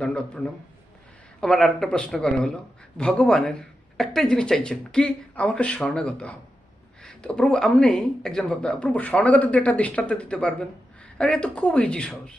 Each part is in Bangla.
দণ্ডত প্রণাম আমার আরেকটা প্রশ্ন করা হলো, ভগবানের একটাই জিনিস চাইছেন, কি? আমাকে শরণাগত হও। তো প্রভু, আপনি একজন ভক্ত, প্রভু শরণাগত দিয়ে একটা দৃষ্টান্ত দিতে পারবেন? আর, এ তো খুব ইজি সহজ।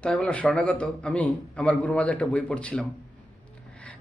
তো আমি বললাম শরণাগত আমি আমার গুরু মহারাজ একটা বই পড়ছিলাম।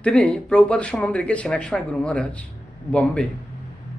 তিনি প্রভুপাদের সম্বন্ধে লিখেছেন একসময় গুরু মহারাজ বম্বে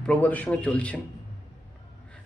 প্রভুপাদের সঙ্গে চলছেন।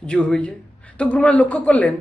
জু হয়ে তো গুরু মহারাজ লক্ষ্য করলেন,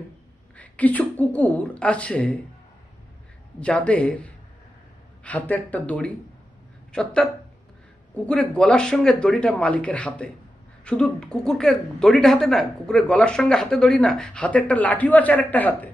কিছু কুকুর আছে যাদের হাতে একটা দড়ি। অর্থাৎ কুকুরের গলার সঙ্গে দড়িটা মালিকের হাতে। শুধু কুকুরকে দড়িটা হাতে না, কুকুরের গলার সঙ্গে হাতে দড়ি না, হাতে একটা লাঠিও আছে আর একটা হাতে।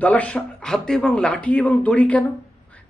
গলার হাতে এবং লাঠি এবং দড়ি কেন?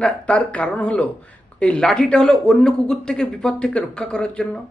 না, তার কারণ হলো, এই লাঠিটা হলো অন্য কুকুর থেকে, বিপদ থেকে রক্ষা করার জন্য।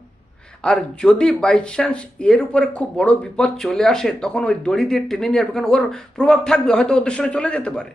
আর যদি বাই চান্স এর উপরে খুব বড় বিপদ চলে আসে, তখন ওই দড়ি দিয়ে টেনে নিয়ে কারণ ওর প্রভাব থাকবে, হয়তো ওদের সঙ্গে চলে যেতে পারে।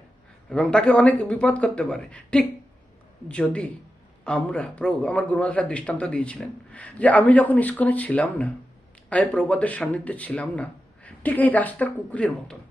এবং তাকে অনেক বিপদ করতে পারে। ঠিক যদি আমরা, প্রভু, আমার গুরুমাতা দৃষ্টান্ত দিয়েছিলেন যে আমি যখন ইস্কনে ছিলাম না, আমি প্রভুপাদের সান্নিধ্যে ছিলাম না, ঠিক এই রাস্তার কুকুরের মতন।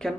কেন?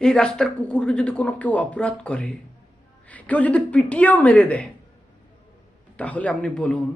এই রাস্তার কুকুরকে যদি কোনো কেউ অপরাধ করে, কেউ যদি পিটিয়েও মেরে দেয়, তাহলে আপনি বলুন,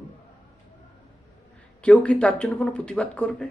কেউ কি তার জন্য কোনো প্রতিবাদ করবে?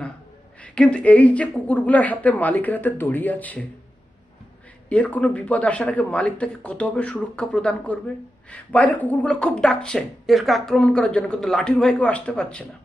না। কিন্তু এই যে কুকুরগুলোর হাতে মালিকের হাতে দড়ি আছে, এর কোনো বিপদ আসার আগে মালিক তাকে কতভাবে সুরক্ষা প্রদান করবে? বাইরে কুকুরগুলো খুব ডাকছে এরকে আক্রমণ করার জন্য, কিন্তু লাঠির ভয় কেউ আসতে পারছে না।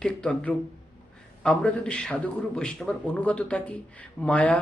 ঠিক তদ্রূপ আমরা যদি সাধুগুরু বৈষ্ণবের অনুগত থাকি, মায়া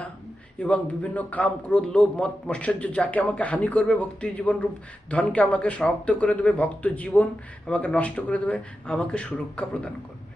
এবং বিভিন্ন কাম, ক্রোধ, লোভ, মত, মৎসর্য যাকে আমাকে হানি করবে, ভক্তি জীবন রূপ ধনকে আমাকে সমাপ্ত করে দেবে, ভক্ত জীবন আমাকে নষ্ট করে দেবে, আমাকে সুরক্ষা প্রদান করবে।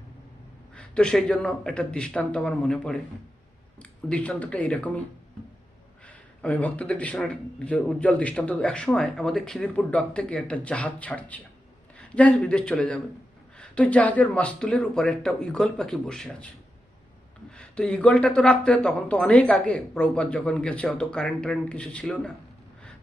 তো সেই জন্য একটা দৃষ্টান্ত আমার মনে পড়ে। দৃষ্টান্তটা এইরকমই আমি ভক্তদের দৃষ্টান্ত উজ্জ্বল দৃষ্টান্ত, একসময় আমাদের খিদিরপুর ডক থেকে একটা জাহাজ ছাড়ছে। জাহাজ বিদেশ চলে যাবে। তো জাহাজের মাস্তুলের উপরে একটা ইগল পাখি বসে আছে। তো ইগলটা তো রাত্রে, তখন তো অনেক আগে প্রভুপাত যখন গেছে, অত কারেন্ট টারেন্ট কিছু ছিল না।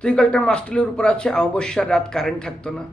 তো ইগলটা মাস্তুলের উপর আছে, অমাবস্যার রাত কারেন্ট থাকতো না।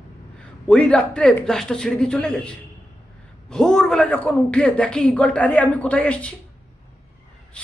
ওই রাত্রে জাহাজটা ছেড়ে দিয়ে চলে গেছে। ভোরবেলা যখন উঠে দেখে ইগলটা আরে আমি কোথায় এসেছি?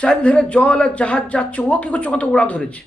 চারিধারে জল আর জাহাজ যাচ্ছে, ও কি করছে কত উড়া ধরেছে।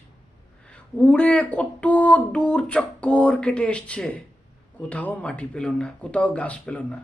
উড়ে কত দূর চক্কর কেটে এসছে। কোথাও মাটি পেল না, কোথাও গাছ পেল না,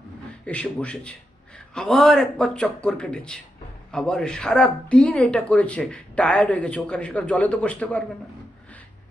এসে বসেছে। আবার একবার চক্কর কেটেছে। আবার সারা দিন এটা করেছে টায়ার্ড হয়ে গেছে, ওখানে সেখানে জলে তো বসতে পারবে না।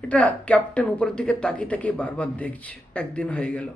এটা ক্যাপ্টেন উপরের দিকে তাকিয়ে তাকিয়ে বারবার দেখছে। একদিন হয়ে গেল।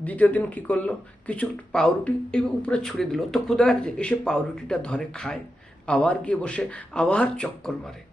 দ্বিতীয় দিন কি করল? কিছু পাউরুটি এই উপরে ছুড়ে দিল। তো ক্ষুদা লাগছে, এসে পাউরুটিটা ধরে খায়। আবার গিয়ে বসে, আবার চক্কর মারে।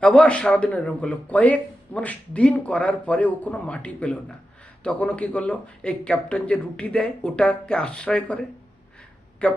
আবার সারাদিন এরকম করল। কয়েক মানে দিন করার পরে ও কোনো মাটি পেল না। তখনও কি করল? এই ক্যাপ্টেন যে রুটি দেয়, ওটাকে আশ্রয় করে।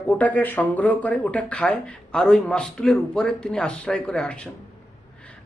ওটাকে সংগ্রহ করে, ওটা খায়। আর ওই মাস্তুলের উপরে তিনি আশ্রয় করে আসেন।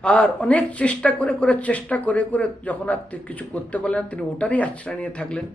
আর অনেক চেষ্টা করে করে, চেষ্টা করে করে যখন আর কিছু করতে পারলেন তিনি ওটারই আশ্রয় নিয়ে থাকলেন।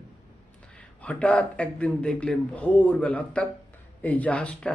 হঠাৎ একদিন দেখলেন ভোরবেলা, অর্থাৎ এই জাহাজটা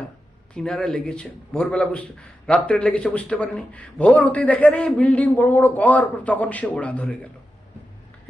কিনারে লেগেছে। ভোরবেলা বুঝতে, রাত্রে লেগেছে বুঝতে পারেনি। ভোর হতেই দেখে রে, বিল্ডিং বড় বড় ঘর, তখন সে ওড়া ধরে গেল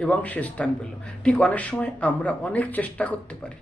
এবং সে স্থান পেল। ঠিক অনেক সময় আমরা অনেক চেষ্টা করতে পারি।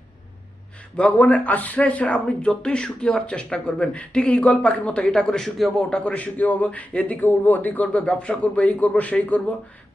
ভগবানের আশ্রয় ছাড়া আপনি যতই সুখী হওয়ার চেষ্টা করবেন, ঠিক ইগল পাখির মতো, এটা করে সুখী হব, ওটা করে সুখী হব, এদিকে উঠবো ওদিকে করব, ব্যবসা করব, এই করব, সেই করব।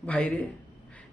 ভাইরে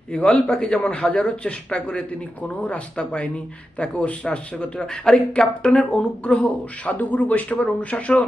ইগল পাখি যেমন হাজারো চেষ্টা করে তিনি কোনো রাস্তা পায়নি, তাকে ও আশ্রয় করতে। আর এই ক্যাপ্টেনের অনুগ্রহ সাধুগুরু বৈষ্ণবের অনুশাসন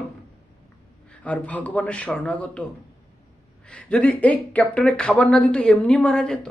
আর ভগবানের শরণাগত। যদি এই ক্যাপ্টেনে খাবার না দিত, এমনি মারা যেত।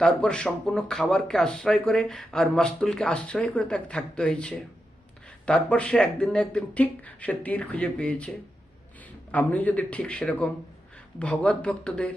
তারপর সম্পূর্ণ খাবারকে আশ্রয় করে আর মাস্তুলকে আশ্রয় করে তাকে থাকতে হয়েছে। তারপর সে একদিন না একদিন ঠিক সে তীর খুঁজে পেয়েছে। আপনি যদি ঠিক সেরকম ভগবত ভক্তদের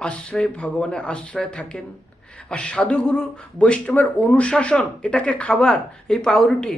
আশ্রয়ে, ভগবানের আশ্রয়ে থাকেন। আর সাধুগুরু বৈষ্ণবের অনুশাসন, এটাকে খাবার, এই পাউরুটি,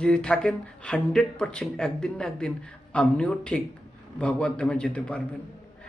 যদি থাকেন হান্ড্রেড পার্সেন্ট একদিন না একদিন আপনিও ঠিক ভগবত ধামে যেতে পারবেন।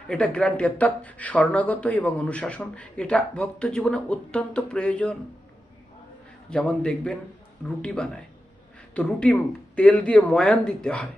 এটা গ্যারান্টি অর্থাৎ স্বর্ণাগত এবং অনুশাসন, এটা ভক্ত জীবনে অত্যন্ত প্রয়োজন। যেমন দেখবেন রুটি বানায়। তো রুটি তেল দিয়ে ময়ান দিতে হয়।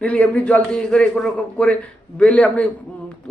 নিলে এমনি জল দিয়ে করে কোনো রকম করে বেলে আপনি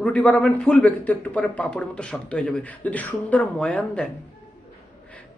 রুটি বানাবেন, ফুলবে, কিন্তু একটু পরে পাঁপড়ের মতো শক্ত হয়ে যাবে। যদি সুন্দর ময়ান দেন,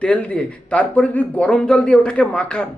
তেল দিয়ে, তারপরে যদি গরম জল দিয়ে ওটাকে মাখান,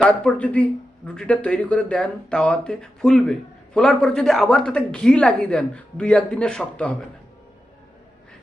তারপর যদি রুটিটা তৈরি করে দেন তাওয়াতে, ফুলবে। ফোলার পরে যদি আবার তাতে ঘি লাগিয়ে দেন, দুই একদিনের শক্ত হবে না।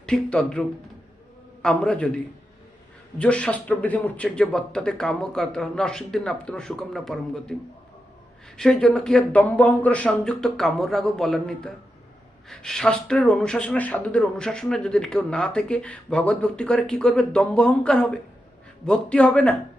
ঠিক তদ্রূপ আমরা যদি যোর শাস্ত্রবিধি মুচ্চর্য বত্তাতে কাম কর্তা নরসিদ্ধির নাপ্তন সুকম না পরম গতি সেই জন্য কি আর দম্ভ অহংকার সংযুক্ত কামর রাগও বলার নিতা শাস্ত্রের অনুশাসনে, সাধুদের অনুশাসনে যদি কেউ না থেকে ভগবত ভক্তি করে, কি করবে? দম্ভ অহংকার হবে। ভক্তি হবে না।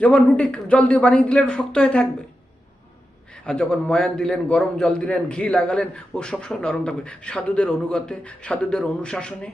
যেমন রুটি জল দিয়ে বানিয়ে দিলে শক্ত হয়ে থাকবে। আর যখন ময়ান দিলেন, গরম জল দিলেন, ঘি লাগালেন, ও সবসময় নরম থাকবে। সাধুদের অনুগতে, সাধুদের অনুশাসনে।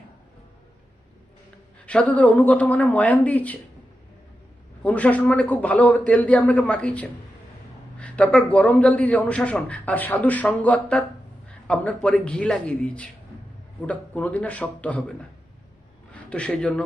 সাধুদের অনুগত মানে ময়ান দিয়েছে। অনুশাসন মানে খুব ভালোভাবে তেল দিয়ে আপনাকে মাখিয়েছেন। তারপর গরম জল দিয়ে যে অনুশাসন আর সাধুর সঙ্গ অর্থাৎ আপনার পরে ঘি লাগিয়ে দিয়েছে, ওটা কোনোদিন আর শক্ত হবে না। তো সেই জন্য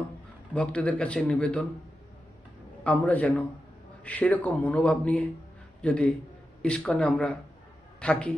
ভক্তদের কাছে নিবেদন, আমরা যেন সেরকম মনোভাব নিয়ে যদি ইস্কনে আমরা থাকি,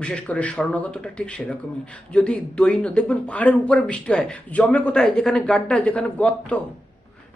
বিশেষ করে স্বর্ণগতটা ঠিক সেরকমই। যদি দৈন্য, দেখবেন পাহাড়ের উপরে বৃষ্টি হয়, জমে কোথায়? যেখানে গাড্ডা, যেখানে গর্ত,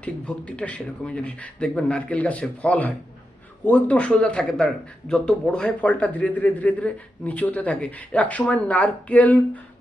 ঠিক ভক্তিটা সেরকমই জিনিস। দেখবেন নারকেল গাছে ফল হয়। ও একদম সোজা থাকে, তার যত বড় হয় ফলটা ধীরে ধীরে ধীরে ধীরে নিচে হতে থাকে। একসময় নারকেল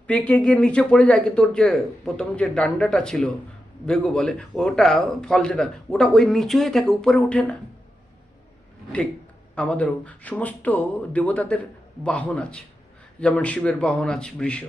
পেকে গিয়ে নিচে পড়ে যায়, কিন্তু ওর যে প্রথম যে ডান্ডাটা ছিল, বেগু বলে, ওটা ফল যেটা, ওটা ওই নিচেই থাকে, উপরে ওঠে না। ঠিক আমাদেরও সমস্ত দেবতাদের বাহন আছে, যেমন শিবের বাহন আছে, বৃষ।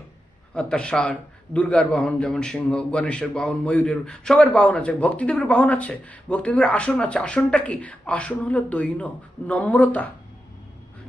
অর্থাৎ ষাঁড় দুর্গার বাহন যেমন সিংহ, গণেশের বাহন, ময়ূরের, সবার বাহন আছে, ভক্তিদেবের বাহন আছে, ভক্তিদেবের আসন আছে। আসনটা কি? আসন হলো দৈন, নম্রতা।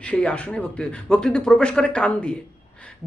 সেই আসনে ভক্তি, ভক্তিদেব প্রবেশ করে কান দিয়ে।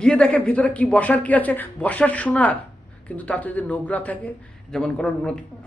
গিয়ে দেখে ভিতরে কি বসার, কি আছে? বসার সোনার। কিন্তু তাতে যদি নোংরা থাকে, যেমন কোনো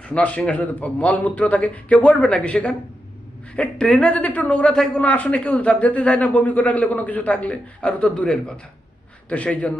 সোনার সিংহাসনে মলমূত্র থাকে, কেউ বলবে নাকি সেখানে? এই ট্রেনে যদি একটু নোংরা থাকে, কোনো আসনে কেউ যেতে যায় না, বমি করে রাখলে কোনো কিছু থাকলে, আর তো দূরের কথা। তো সেই জন্য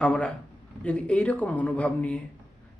আমরা যদি এইরকম মনোভাব নিয়ে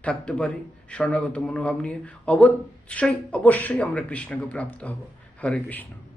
থাকতে পারি স্বর্ণাগত মনোভাব নিয়ে, অবশ্যই অবশ্যই আমরা কৃষ্ণকে প্রাপ্ত হব। হরে কৃষ্ণ।